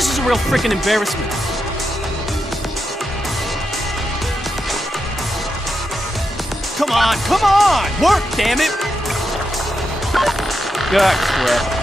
This is a real freaking embarrassment. Come on, come on! Work, damn it! God, crap.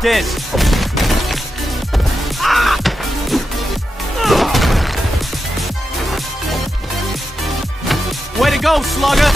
Catch. Way to go, slugger!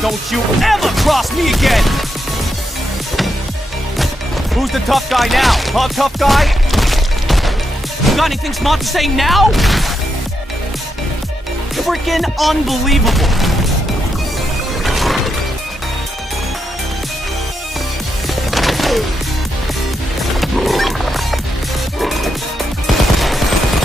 Don't you ever cross me again! Who's the tough guy now? Huh, tough guy? You got anything smart to say now? Freaking unbelievable!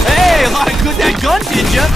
Hey, a lot of good that gun did ya?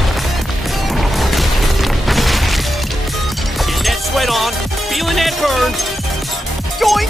Getting that sweat on, feeling that burn. Joink!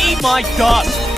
Eat my dust!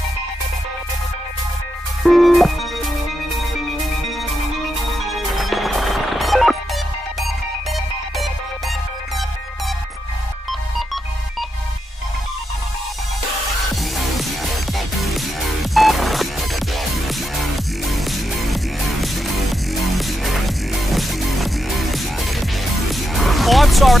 I'm sorry.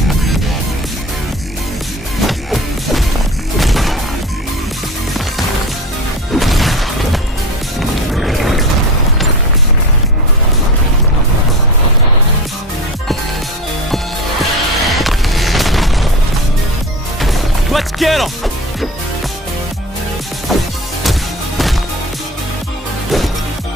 Let's get him!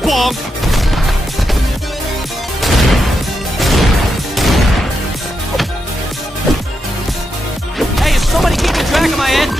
Bonk!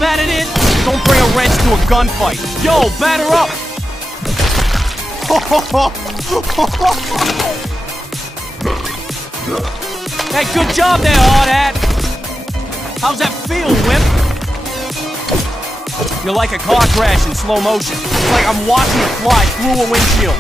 Head batted in? Don't bring a wrench to a gunfight. Yo, batter up! hey, good job there, hard hat. How's that feel, wimp? You're like a car crash in slow motion. It's like I'm watching it fly through a windshield.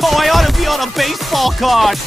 Yo, I ought to be on a baseball card.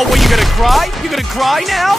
Oh, what, you gonna cry? You gonna cry now?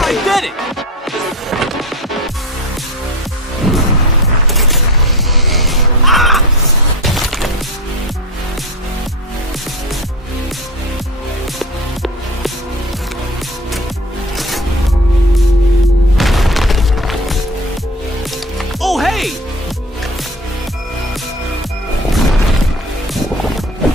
I did it!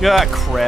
Ah, crap.